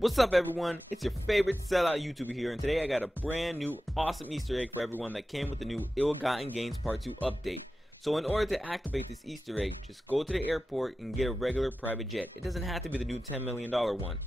What's up everyone? It's your favorite sellout YouTuber here and today I got a brand new awesome Easter egg for everyone that came with the new Ill-Gotten Gains Part 2 update. So in order to activate this Easter egg, just go to the airport and get a regular private jet. It doesn't have to be the new $10 million one.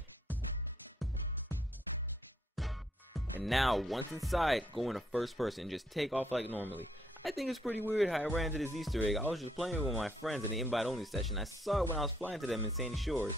And now, once inside, go into first person just take off like normally. I think it's pretty weird how I ran into this Easter egg. I was just playing with my friends in the invite only session. I saw it when I was flying to them in Sandy Shores.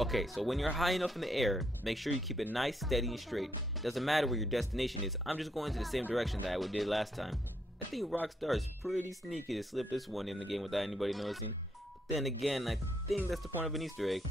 Okay, so when you're high enough in the air, make sure you keep it nice, steady, and straight. Doesn't matter where your destination is, I'm just going to the same direction that I did last time. I think Rockstar is pretty sneaky to slip this one in the game without anybody noticing. But then again, I think that's the point of an Easter egg.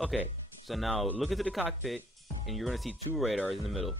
Okay, so now look into the cockpit, and you're going to see two radars in the middle.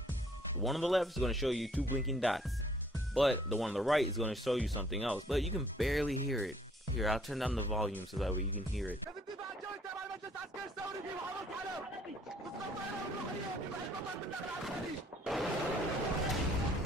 The one on the left is going to show you two blinking dots, but the one on the right is going to show you something else, but you can barely hear it. Here, I'll turn down the volume so that way you can hear it.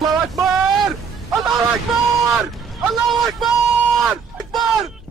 Allah Akbar! Allah Akbar! Allah Akbar! Akbar!